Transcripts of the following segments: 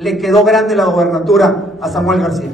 Le quedó grande la gobernatura a Samuel García.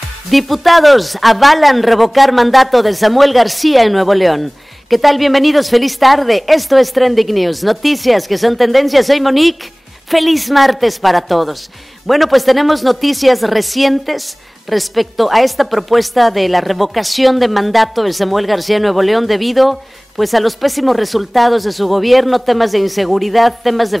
Diputados avalan revocar mandato de Samuel García en Nuevo León. ¿Qué tal? Bienvenidos, feliz tarde. Esto es Trending News, noticias que son tendencias. Soy Monique. Feliz martes para todos. Bueno, pues tenemos noticias recientes respecto a esta propuesta de la revocación de mandato de Samuel García Nuevo León debido pues a los pésimos resultados de su gobierno, temas de inseguridad, temas de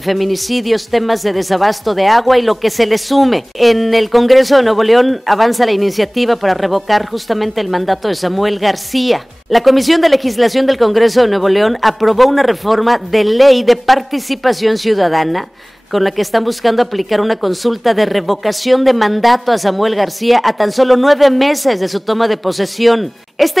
feminicidios, temas de desabasto de agua y lo que se le sume. En el Congreso de Nuevo León avanza la iniciativa para revocar justamente el mandato de Samuel García. La Comisión de Legislación del Congreso de Nuevo León aprobó una reforma de ley de participación ciudadana con la que están buscando aplicar una consulta de revocación de mandato a Samuel García a tan solo nueve meses de su toma de posesión. Esta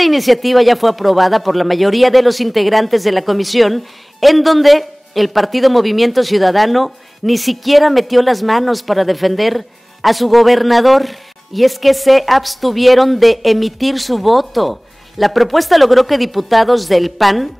iniciativa ya fue aprobada por la mayoría de los integrantes de la comisión, en donde el Partido Movimiento Ciudadano ni siquiera metió las manos para defender a su gobernador. Y es que se abstuvieron de emitir su voto. La propuesta logró que diputados del PAN,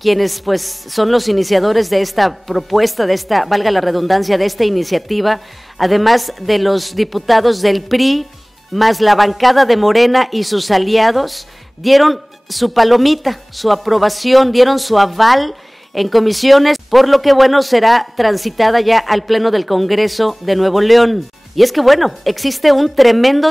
quienes pues son los iniciadores de esta propuesta, de esta, valga la redundancia, de esta iniciativa, además de los diputados del PRI, más la bancada de Morena y sus aliados, dieron su palomita, su aprobación, dieron su aval en comisiones, por lo que bueno será transitada ya al Pleno del Congreso de Nuevo León. Y es que bueno, existe un tremendo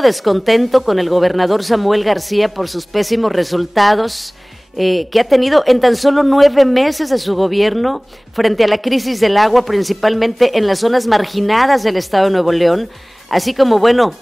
descontento con el gobernador Samuel García por sus pésimos resultados eh, que ha tenido en tan solo nueve meses de su gobierno frente a la crisis del agua, principalmente en las zonas marginadas del estado de Nuevo León, así como, bueno,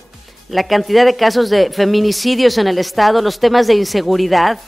la cantidad de casos de feminicidios en el estado, los temas de inseguridad.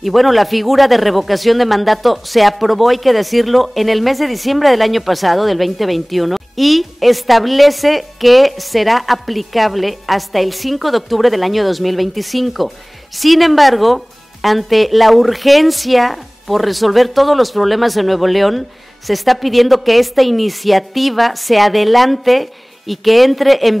Y bueno, la figura de revocación de mandato se aprobó, hay que decirlo, en el mes de diciembre del año pasado, del 2021, y establece que será aplicable hasta el 5 de octubre del año 2025. Sin embargo, ante la urgencia por resolver todos los problemas de Nuevo León, se está pidiendo que esta iniciativa se adelante y que entre en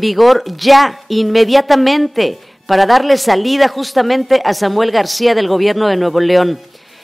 vigor ya, inmediatamente, para darle salida justamente a Samuel García del gobierno de Nuevo León.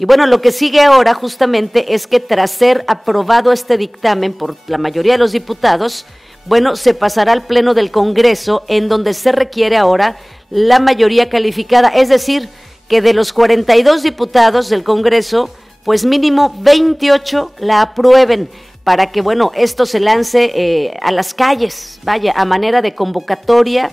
Y bueno, lo que sigue ahora justamente es que tras ser aprobado este dictamen por la mayoría de los diputados, bueno, se pasará al Pleno del Congreso en donde se requiere ahora la mayoría calificada, es decir, que de los 42 diputados del Congreso, pues mínimo 28 la aprueben para que, bueno, esto se lance eh, a las calles, vaya, a manera de convocatoria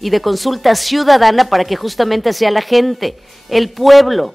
y de consulta ciudadana para que justamente sea la gente, el pueblo,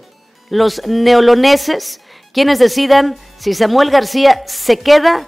los neoloneses, quienes decidan si Samuel García se queda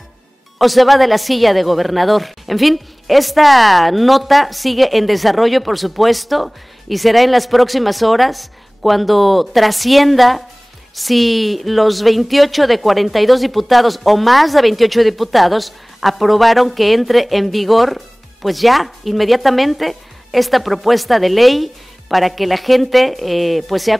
o se va de la silla de gobernador. En fin, esta nota sigue en desarrollo, por supuesto, y será en las próximas horas cuando trascienda si los 28 de 42 diputados o más de 28 diputados aprobaron que entre en vigor, pues ya, inmediatamente, esta propuesta de ley para que la gente eh, pues sea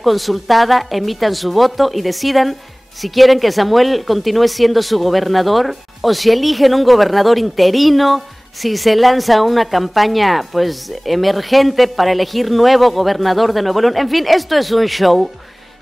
consultada, emitan su voto y decidan si quieren que Samuel continúe siendo su gobernador o si eligen un gobernador interino, si se lanza una campaña pues emergente para elegir nuevo gobernador de Nuevo León. En fin, esto es un show,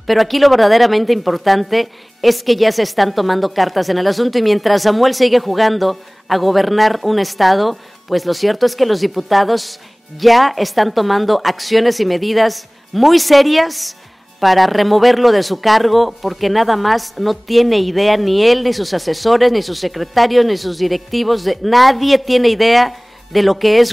pero aquí lo verdaderamente importante es que ya se están tomando cartas en el asunto y mientras Samuel sigue jugando a gobernar un estado, pues lo cierto es que los diputados ya están tomando acciones y medidas muy serias para removerlo de su cargo porque nada más no tiene idea ni él, ni sus asesores, ni sus secretarios, ni sus directivos, de, nadie tiene idea de lo que es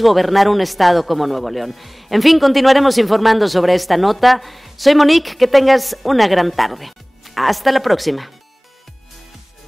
gobernar un estado como Nuevo León. En fin, continuaremos informando sobre esta nota. Soy Monique, que tengas una gran tarde. Hasta la próxima.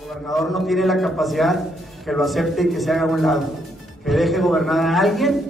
El gobernador no tiene la capacidad que lo acepte y que se haga a un lado, que deje gobernar a alguien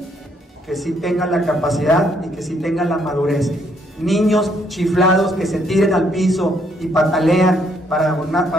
que sí tenga la capacidad y que sí tenga la madurez niños chiflados que se tiren al piso y patalean para,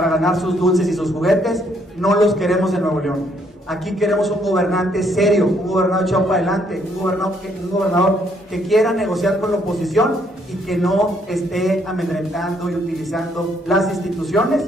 ganar sus dulces y sus juguetes, no los queremos en Nuevo León. Aquí queremos un gobernante serio, un gobernador echado para adelante, un gobernador, que, un gobernador que quiera negociar con la oposición y que no esté amedrentando y utilizando las instituciones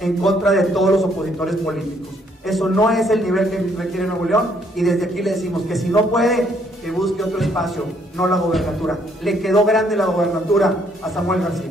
en contra de todos los opositores políticos. Eso no es el nivel que requiere Nuevo León y desde aquí le decimos que si no puede, que busque otro espacio, no la gobernatura. Le quedó grande la gobernatura a Samuel García.